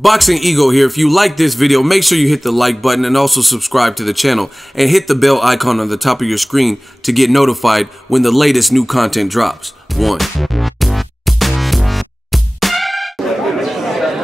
Boxing Ego here. If you like this video, make sure you hit the like button and also subscribe to the channel and hit the bell icon on the top of your screen to get notified when the latest new content drops. One.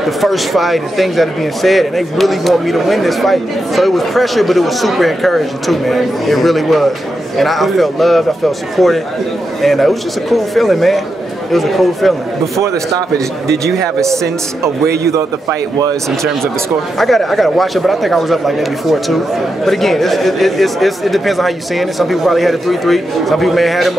the first fight and things that are being said, and they really want me to win this fight. So it was pressure, but it was super encouraging too, man. It really was. And I, I felt loved, I felt supported, and uh, it was just a cool feeling, man it was a cool feeling. Before the stoppage, did you have a sense of where you thought the fight was in terms of the score? I got I got to watch it, but I think I was up like maybe four two. But again, it's, it, it's, it's, it depends on how you seeing it. Some people probably had a three three. Some people may have had him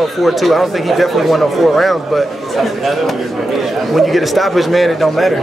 up four two. I don't think he definitely won no four rounds, but when you get a stoppage, man, it don't matter.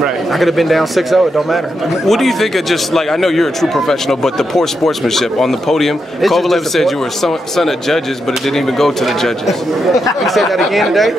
Right. I could have been down 6-0. It don't matter. What do you think of just like I know you're a true professional, but the poor sportsmanship on the podium? It's Kovalev said you were son, son, of judges, but it didn't even go to the judges. he said that again today.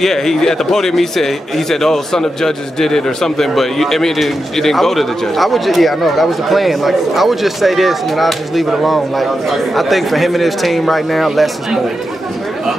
Yeah, he at the podium he said he said, "Oh, son of judges did it" or something, but you, I mean, it didn't, it didn't go to the judges. I would just, yeah, I know that was the plan. Like I would just say this, and then I'll just leave it alone. Like I think for him and his team right now, less is more.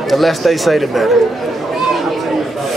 The less they say, the better.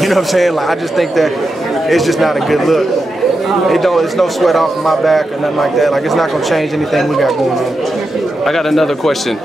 You know what I'm saying? Like I just think that it's just not a good look. It don't. It's no sweat off of my back or nothing like that. Like it's not gonna change anything we got going on. I got another question.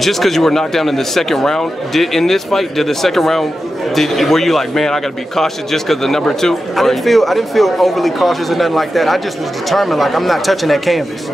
Just because you were knocked down in the second round, did in this fight, did the second round did, were you like, man, I got to be cautious just because the number two? I didn't feel I didn't feel overly cautious or nothing like that. I just was determined, like I'm not touching that canvas.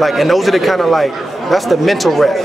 Like, and those are the kind of like that's the mental rep.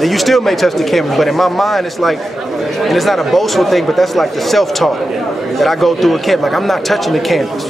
And you still may touch the canvas, but in my mind, it's like, and it's not a boastful thing, but that's like the self-talk that I go through a camp. Like I'm not touching the canvas.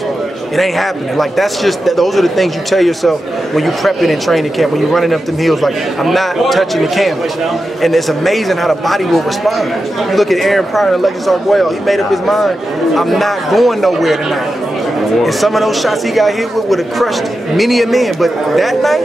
It ain't happening. Like that's just those are the things you tell yourself when you're prepping and training camp, when you're running up them hills. Like I'm not touching the canvas, and it's amazing how the body will respond. You look at Aaron Pryor and Alexis Arguello. He made up his mind. I'm not going nowhere tonight. And some of those shots he got hit with would have crushed many a man. But that night,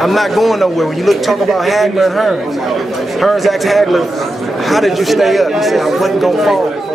I'm not going nowhere. When you look talk about Hagler and Hearns, Hearns asked Hagler, "How did you stay up?" He said, "I wasn't gonna fall."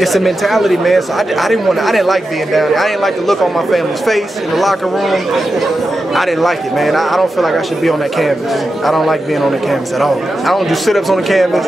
it's a mentality, man. So I, I didn't want to, I didn't like being down there. I didn't like the look on my family's face in the locker room. I didn't like it, man. I, I don't feel like I should be on that canvas. I don't like being on the canvas at all. I don't do sit-ups on the canvas.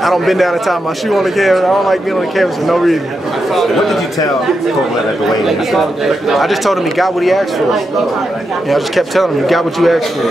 I don't bend down and tie my shoe on the canvas. I don't like being on the canvas for no reason. What did you tell Kovalev at the weigh-in? I just told him he got what he asked for. You I just kept telling him, you got what you asked for.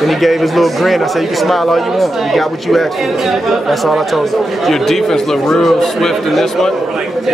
Then he gave his little grin. I said, you can smile all you want. You got what you asked for. That's all I told him. Your defense looked real swift in this one.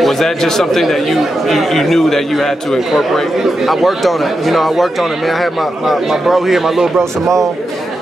Was that just something that you, you, you knew that you had to incorporate? I worked on it. You know, I worked on it, man. I had my, my, my bro here, my little bro Simone.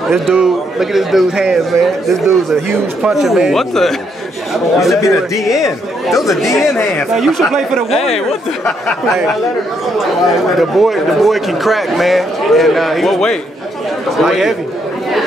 This dude, look at this dude's hands, man. This dude's a huge puncher, man. What the? You should be the DN. Those are DN hands. Now you should play for the Warriors. Hey, what the? hey, the boy, the boy can crack, man. And uh, what weight? Light heavy.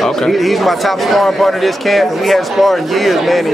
Okay. He, he's my top sparring partner this camp, and we had sparring years, man. He,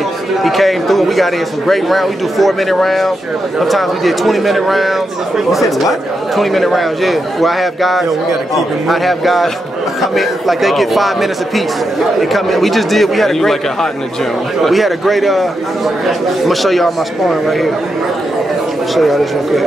he came through, and we got in some great rounds. We do four-minute rounds. Sometimes we did 20-minute rounds. You said what? 20-minute rounds, yeah. Where I have guys. Yo, we gotta keep it I'd have guys come in like they get five minutes apiece. They come in. We just did. We had and a great. like a hot in the gym. we had a great. Uh, I'm gonna show y'all my sparring right here. I'll show y'all this real quick.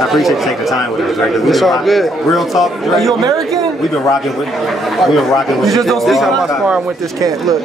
I appreciate you taking the time with us, right? It's all good. Real talk. Right? Are you American? We've been rocking with. We've been rocking with. You just don't. This how my sparring went this camp. Look.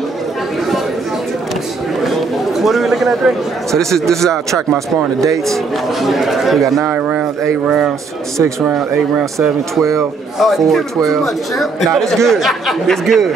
What are we looking at there? So this is this is how I track my sparring. The dates. We got nine rounds, eight rounds, six rounds, eight rounds, seven, 12, four, 12. Nah, it's good. It's good.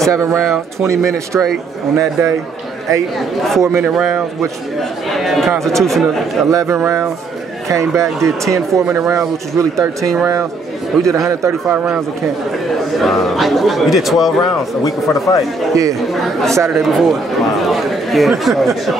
Seven rounds, 20 minutes straight on that day. Eight four-minute rounds, which constitution of 11 rounds. Came back, did 10 four-minute rounds, which was really 13 rounds. We did 135 rounds in camp. Wow. You did 12 rounds a week before the fight? Yeah, Saturday before. Wow. Yeah, so.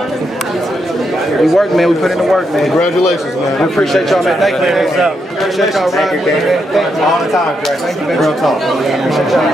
We work, man. We put in the work, man. Congratulations, man. We appreciate y'all, man. Thank you, man. Appreciate y'all riding man. Thank you. All the time, Dre. Thank you, man. Real talk. Appreciate y'all.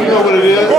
You know what it is?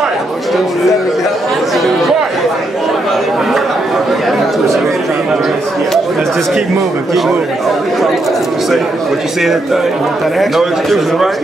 Let's just keep moving, keep moving. What you say? What you say that thing? No excuses, right?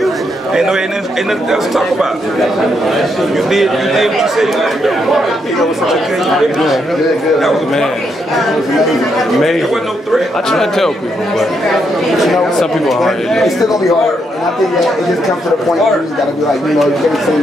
Ain't no ain't, nothing- ain't nothing else to talk about. You did you did what you said you gonna do. You know what's okay, you did. That was a man. Amazing. There wasn't no threat. I try to tell people, but some people are hard. It's still gonna be hard, and I think that it just comes to the point where you just gotta be like, you know, you can't say.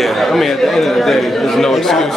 Yeah, I mean, at the end of the day, there's no excuses.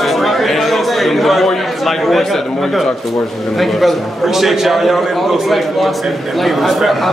And the more you, like Boy said, the more you talk, the worse it's gonna Thank you, brother. Appreciate y'all. Y'all let him go so he can look and, and leave his family.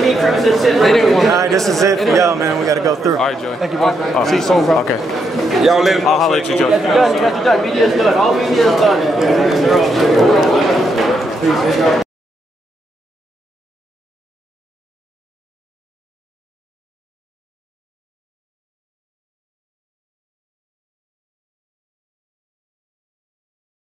All right, this is it for y'all, man. We got to go through. All right, Joey. Thank you, bro. See you soon, bro. Okay. Y'all let him go I'll holler at you, can Joey. look and leave his family. Media is done. All media is done.